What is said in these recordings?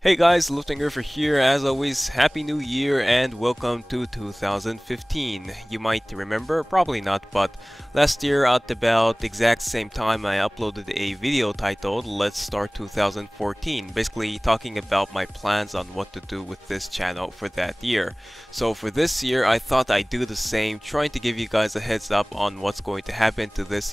Hey guys, Luftangreifer here. As always, Happy New Year and welcome to 2015. You might remember, probably not, but last year at about the exact same time I uploaded a video titled Let's Start 2014, basically talking about my plans on what to do with this channel for that year. So for this year, I thought I'd do the same, trying to give you guys a heads up on what's going to happen to this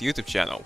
YouTube channel.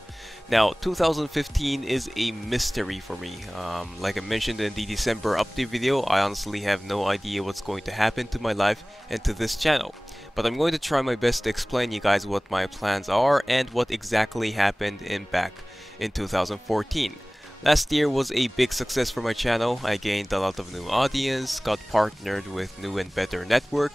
Now, 2015 is a mystery for me. Um, like I mentioned in the December update video, I honestly have no idea what's going to happen to my life and to this channel. But I'm going to try my best to explain you guys what my plans are and what exactly happened in back in 2014. Last year was a big success for my channel. I gained a lot of new audience, got partnered with new and better network,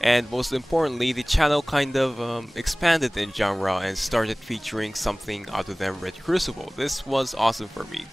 and most importantly, the channel kind of um, expanded in genre and started featuring something other than Red Crucible. This was awesome for me.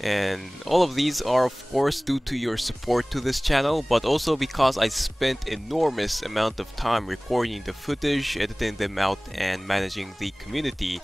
And all of these are of course due to your support to this channel, but also because I spent enormous amount of time recording the footage, editing them out, and managing the community.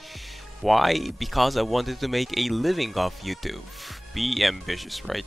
Why? Because I wanted to make a living off YouTube. Be ambitious, right?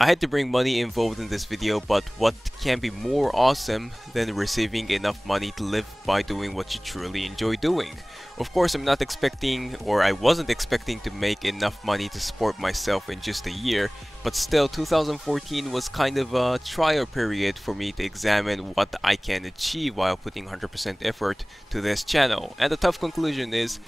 I had to bring money involved in this video, but what can be more awesome than receiving enough money to live by doing what you truly enjoy doing? Of course, I'm not expecting, or I wasn't expecting to make enough money to support myself in just a year, but still 2014 was kind of a trial period for me to examine what I can achieve while putting 100% effort to this channel. And the tough conclusion is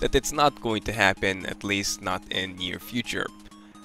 that it's not going to happen, at least not in near future.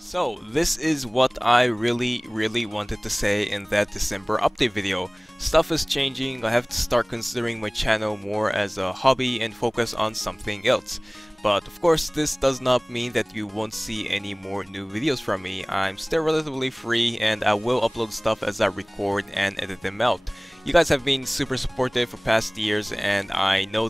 So this is what I really really wanted to say in that December update video. Stuff is changing, I have to start considering my channel more as a hobby and focus on something else. But of course, this does not mean that you won't see any more new videos from me. I'm still relatively free and I will upload stuff as I record and edit them out. You guys have been super supportive for past years and I know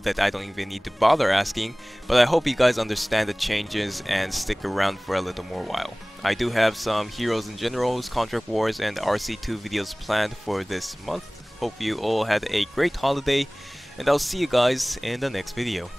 that I don't even need to bother asking, but I hope you guys understand the changes and stick around for a little more while. I do have some Heroes and Generals, Contract Wars, and RC2 videos planned for this month. Hope you all had a great holiday, and I'll see you guys in the next video.